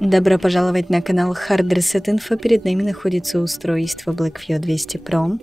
Добро пожаловать на канал Hard Reset Info. Перед нами находится устройство Blackview 200 Pro.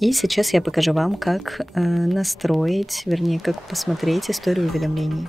И сейчас я покажу вам, как э, настроить, вернее, как посмотреть историю уведомлений.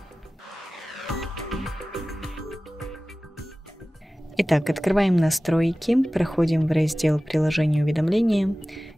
Итак, открываем настройки, проходим в раздел приложения уведомления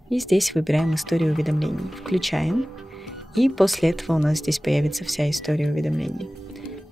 и здесь выбираем историю уведомлений. Включаем. И после этого у нас здесь появится вся история уведомлений.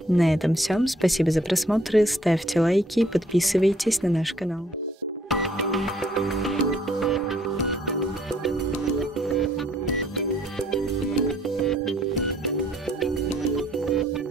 На этом все. Спасибо за просмотр. Ставьте лайки подписывайтесь на наш канал.